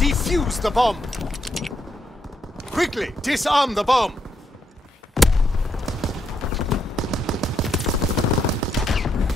Defuse the bomb! Quickly, disarm the bomb!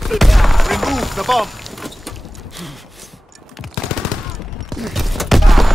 Remove the bomb!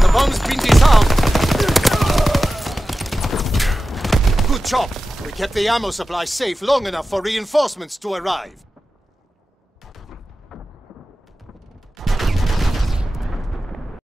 The bomb's been disarmed! Good job! We kept the ammo supply safe long enough for reinforcements to arrive.